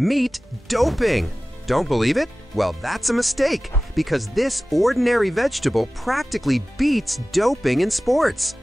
Meet doping. Don't believe it? Well, that's a mistake, because this ordinary vegetable practically beats doping in sports.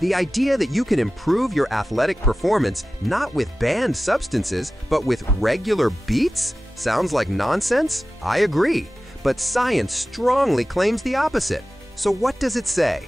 The idea that you can improve your athletic performance not with banned substances, but with regular beets? Sounds like nonsense? I agree. But science strongly claims the opposite. So what does it say?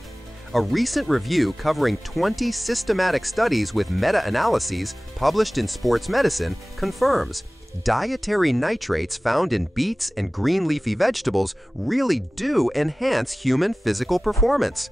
A recent review covering 20 systematic studies with meta-analyses published in Sports Medicine confirms dietary nitrates found in beets and green leafy vegetables really do enhance human physical performance.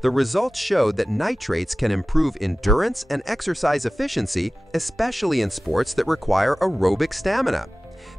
The results showed that nitrates can improve endurance and exercise efficiency, especially in sports that require aerobic stamina.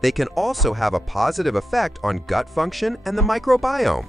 They can also have a positive effect on gut function and the microbiome.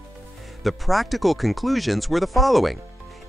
The practical conclusions were the following.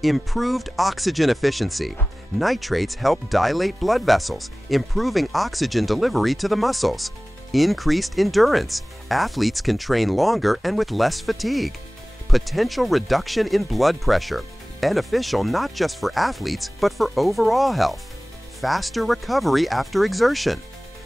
Improved oxygen efficiency. Nitrates help dilate blood vessels, improving oxygen delivery to the muscles. Increased endurance. Athletes can train longer and with less fatigue. Potential reduction in blood pressure. Beneficial not just for athletes, but for overall health. Faster recovery after exertion.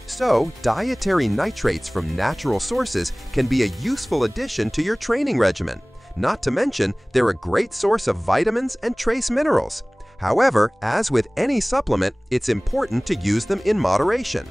So, dietary nitrates from natural sources can be a useful addition to your training regimen. Not to mention, they're a great source of vitamins and trace minerals. However, as with any supplement, it's important to use them in moderation.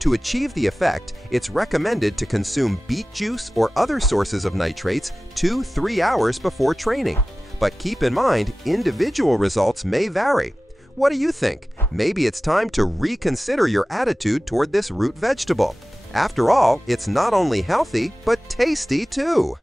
To achieve the effect, it's recommended to consume beet juice or other sources of nitrates 2-3 hours before training. But keep in mind, individual results may vary. What do you think? Maybe it's time to reconsider your attitude toward this root vegetable. After all, it's not only healthy, but tasty too.